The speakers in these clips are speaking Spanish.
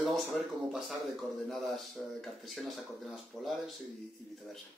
Hoy vamos a ver cómo pasar de coordenadas eh, cartesianas a coordenadas polares y, y, viceversa.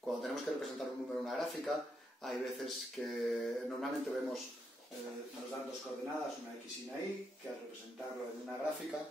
Cuando tenemos que representar un número en una gráfica, hay veces que normalmente vemos, eh, nos dan dos coordenadas, una x y una y, que al representarlo en una gráfica,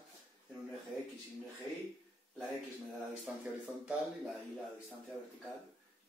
en un eje x y un eje y, la x me da la distancia horizontal y la y la distancia vertical.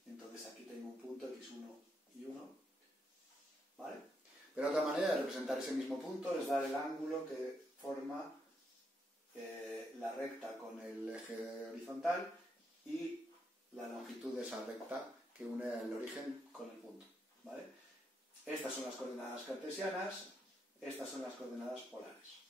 Entonces aquí tengo un punto x1 y 1. ¿Vale? Pero otra manera de representar ese mismo punto es dar el ángulo que forma eh, la recta con el eje horizontal y la longitud de esa recta que une el origen con el punto. ¿vale? Estas son las coordenadas cartesianas, estas son las coordenadas polares.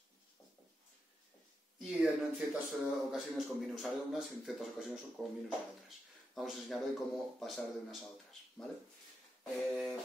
Y en, ciertas eh, ocasiones conviene usar unas y en ciertas ocasiones conviene usar otras. Vamos a enseñar hoy cómo pasar de unas a otras. ¿vale? Eh,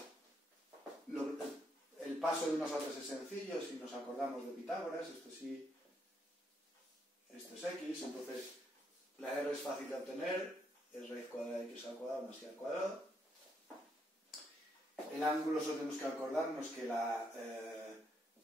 el paso de unas a otras es sencillo si nos acordamos de Pitágoras, esto sí esto es x, entonces la r es fácil de obtener, es raíz cuadrada de x al cuadrado más y al cuadrado. El ángulo solo tenemos que acordarnos que la eh,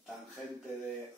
tangente de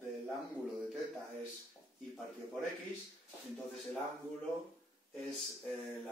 del ángulo de teta es y partido por x, entonces el ángulo es eh,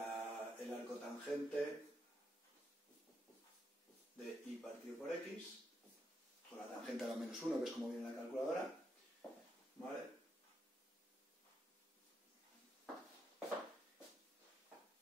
el arco tangente de y partido por x, o la tangente a la menos 1, ves cómo viene la calculadora, ¿vale?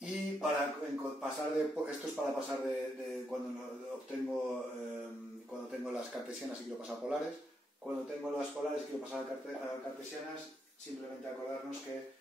Y para pasar de, esto es para pasar de, cuando obtengo, em, cuando tengo las cartesianas y quiero pasar a polares. Cuando tengo las polares y quiero pasar a cartesianas, simplemente acordarnos que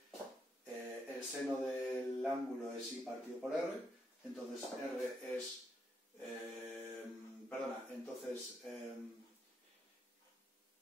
eh, el seno del ángulo es i partido por r, entonces r es, em, perdona, entonces em,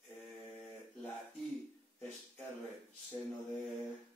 eh, la i es r seno de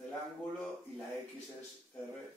del ángulo y la x es r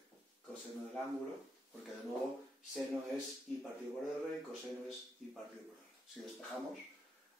coseno del ángulo, porque de nuevo seno es i partido por r y coseno es i partido por r. Si despejamos,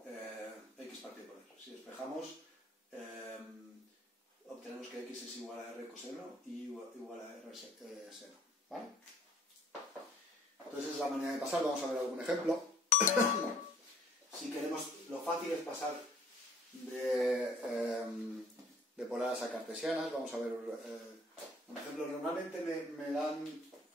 eh, x partido por r. Si despejamos, eh, obtenemos que x es igual a r coseno y igual a r eh, seno. ¿vale? Entonces es la manera de pasar, vamos a ver algún ejemplo. si queremos, lo fácil es pasar de de polares a cartesianas. Vamos a ver un ejemplo. Normalmente me, dan,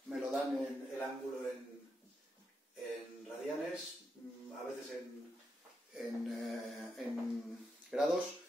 me lo dan en el ángulo en, radianes, mm, a veces en, eh, en, grados.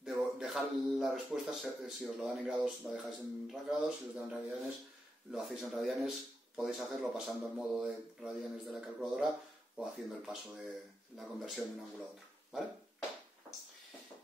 Debo dejar la respuesta, si os lo dan en grados, la dejáis en grados, si os dan en radianes, lo hacéis en radianes. Podéis hacerlo pasando al modo de radianes de la calculadora o haciendo el paso de la conversión de un ángulo a otro. ¿Vale?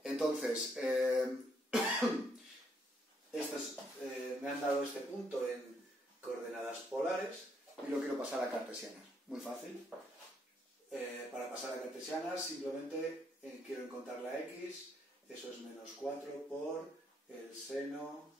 Entonces, eh, Eh, me han dado este punto en coordenadas polares y lo quiero pasar a cartesianas. Muy fácil. Eh, para pasar a cartesianas simplemente eh, quiero encontrar la x, eso es menos 4 por el seno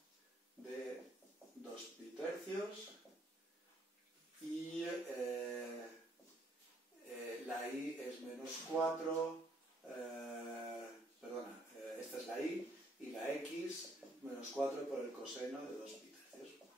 de 2 pi tercios y la y es menos 4, perdona, esta es la y, y la x menos 4 por el coseno de 2 pi tercios.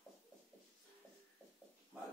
¿Vale?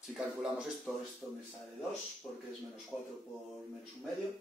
Si calculamos esto, esto me sale 2 porque es menos 4 por menos un medio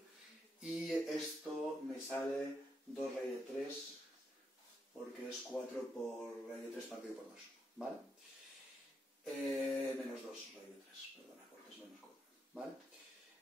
y esto me sale 2 raíz de 3 porque es 4 por raíz de 3 partido por 2. ¿Vale? Eh, menos 2 raíz de 3, perdona, porque es menos 4. ¿Vale?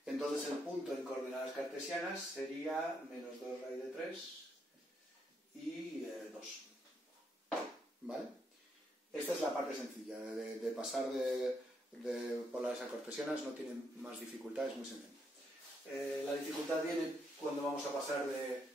Entonces el punto en coordenadas cartesianas sería menos 2 raíz de 3 y 2. Eh, ¿Vale? Esta es la parte sencilla, de, pasar de, polares a cartesianas no tiene más dificultad, es muy sencillo. Eh, la dificultad viene cuando vamos a pasar de,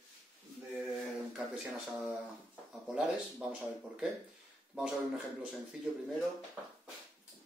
cartesianas a, polares, vamos a ver por qué. Vamos a ver un ejemplo sencillo primero.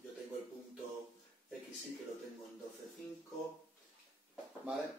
Yo tengo el punto XY que lo tengo en 12,5. ¿Vale?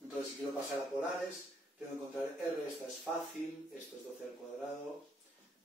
Entonces, si quiero pasar a polares, tengo que encontrar R, esta es fácil, esto es 12 al cuadrado,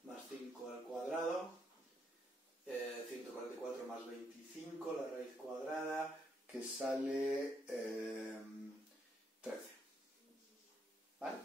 más 5 al cuadrado, 144 eh, más 25, la raíz cuadrada, que sale 13. Eh, ¿Vale?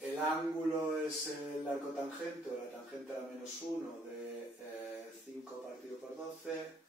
El ángulo es el arco tangente, la tangente a la menos 1 de 5 eh, partido por 12,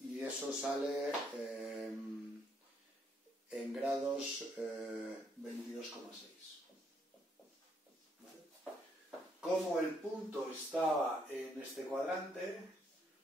y eso sale en grados 22,5 punto estaba en este cuadrante,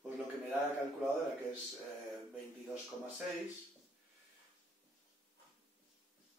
pues lo que me da la calculadora, que es 22,6, eh,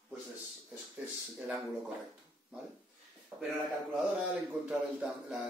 pues es, el ángulo correcto, ¿vale? Pero la calculadora, al encontrar el,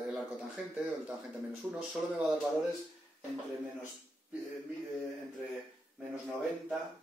el arco tangente o el tangente menos 1, solo me va a dar valores entre menos, eh, eh, entre menos 90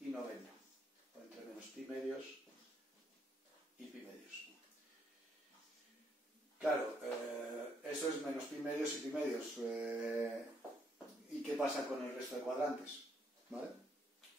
y 90, o entre menos pi medios y pi medios. Claro, eh, eso es menos pi medios y pi medios. ¿Y qué pasa con el resto de cuadrantes? ¿Vale?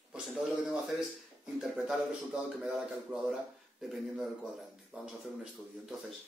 Pues entonces lo que tengo que hacer es interpretar el resultado que me da la calculadora dependiendo del cuadrante. Vamos a hacer un estudio. Entonces,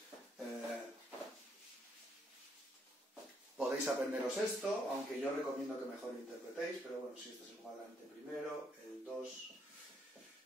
Podéis aprenderos esto, aunque yo recomiendo que mejor lo interpretéis, pero bueno, si este es el cuadrante primero, el 2,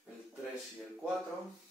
el 3 y el 4.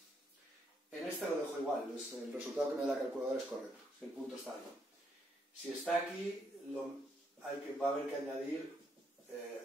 En este lo dejo igual, el resultado que me da la calculadora es correcto, si el punto está ahí. Si está aquí, hay que, va a haber que añadir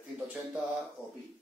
180 eh, o pi.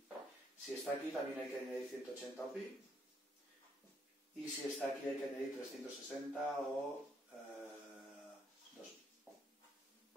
Si está aquí, también hay que añadir 180 o pi. Y si está aquí, hay que añadir 360 o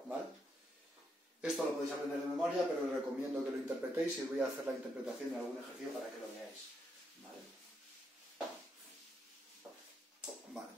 ¿vale? Esto lo podéis aprender de memoria, pero os recomiendo que lo interpretéis y voy a hacer la interpretación en algún ejercicio para que lo veáis. ¿vale?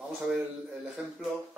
Vamos a ver el, ejemplo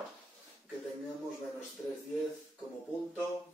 que tenemos menos 3,10 como punto.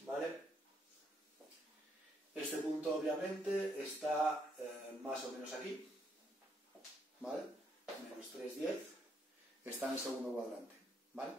¿Vale? Este punto obviamente está eh, más o menos aquí. ¿Vale? Menos 3,10 está en el segundo cuadrante. ¿Vale?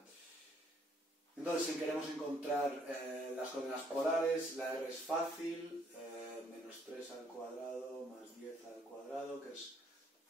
Entonces, si queremos encontrar eh, las coordenadas polares, la R es fácil, eh, menos 3 al cuadrado más 10 al cuadrado, que es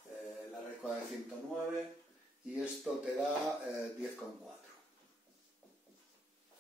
eh, la raíz de 109, y esto te da 10,4.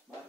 ¿Vale?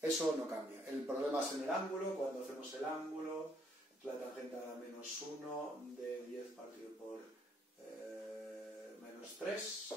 Eso no cambia. El problema es en el ángulo, cuando hacemos el ángulo, la tangente da menos 1 de 10 partido por menos 3,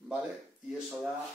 ¿vale? Y eso da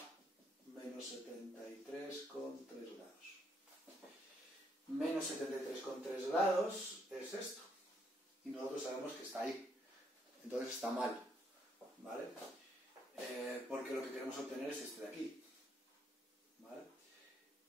menos 73,3 grados. Menos 73,3 grados es esto. Y nosotros sabemos que está ahí. Entonces está mal. ¿Vale? Eh, porque lo que queremos obtener es este de aquí. ¿Vale?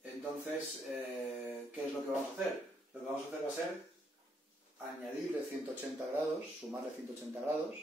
Entonces, eh, ¿qué es lo que vamos a hacer? Lo que vamos a hacer va a ser añadirle 180 grados, sumarle 180 grados,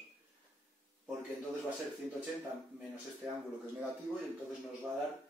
porque entonces va a ser 180 menos este ángulo que es negativo y entonces nos va a dar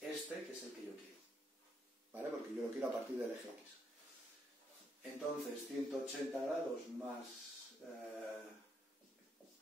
este que es el que yo quiero. ¿Vale? Porque yo lo quiero a partir del eje X. Entonces 180 grados más eh,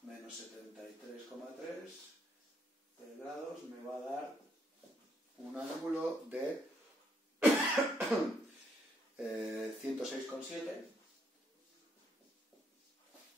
menos 73,3 grados me va a dar un ángulo de 106,7 eh,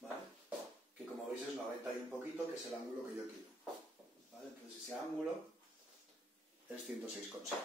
¿vale? que como veis es 90 y un poquito, que es el ángulo que yo quiero. ¿Vale? Entonces ese ángulo es 106,7.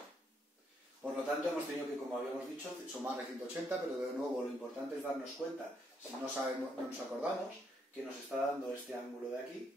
Por lo tanto, hemos tenido que, como habíamos dicho, sumarle 180, pero de nuevo lo importante es darnos cuenta, si no, sabemos, no nos acordamos, que nos está dando este ángulo de aquí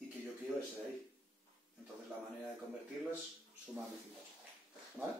y que yo quiero ese de ahí. Entonces la manera de convertirlo es sumarle 180. ¿Vale?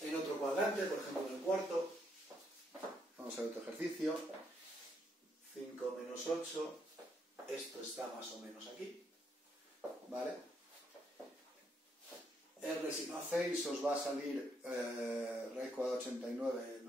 En otro cuadrante, por ejemplo en el cuarto, Vamos a ver otro ejercicio. 5 menos 8. Esto está más o menos aquí. ¿Vale? R si no hacéis os va a salir eh, raíz cuadrada 89,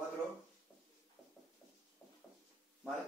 9,4. ¿Vale?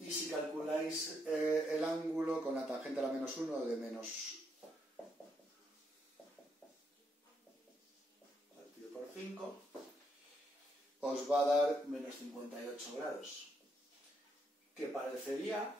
Y si calculáis eh, el ángulo con la tangente a la menos 1 de menos partido por 5, os va a dar menos 58 grados, que parecería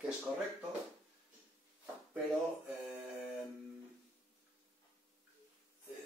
que es correcto, pero eh,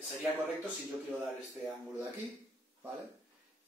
sería correcto si yo quiero dar este ángulo de aquí, ¿vale?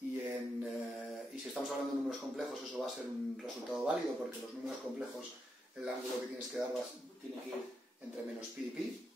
Y, eh, y si estamos hablando de números complejos, eso va a ser un resultado válido, porque los números complejos, el ángulo que tienes que dar tiene que ir entre menos pi y pi,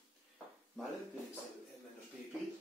¿vale? Menos pi y pi.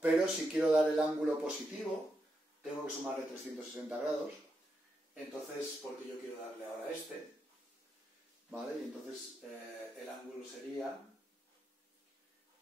Pero si quiero dar el ángulo positivo, tengo que sumarle 360 grados, entonces, porque yo quiero darle ahora este, ¿vale? Y entonces eh, el ángulo sería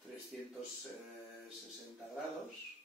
360 grados,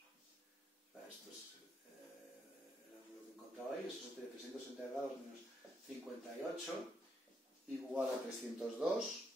esto es eh, el ángulo que encontraba ahí, eso sería 360 48 igual a 302,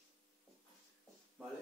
¿vale?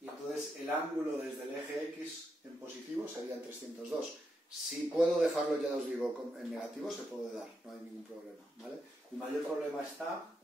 Y entonces el ángulo desde el eje X en positivo sería en 302. Si puedo dejarlo, ya os digo, en negativo se puede dar, no hay ningún problema, ¿vale? El mayor problema está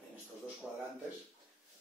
en estos dos cuadrantes,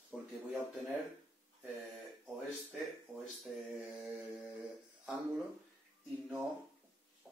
porque voy a obtener eh, o este o este ángulo y no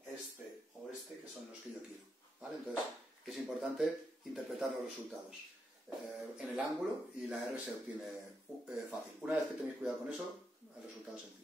este o este, que son los que yo quiero, ¿vale? Entonces, es importante interpretar los resultados eh, en el ángulo y la R se obtiene eh, fácil. Una vez que tenéis cuidado con eso, el resultado es sencillo.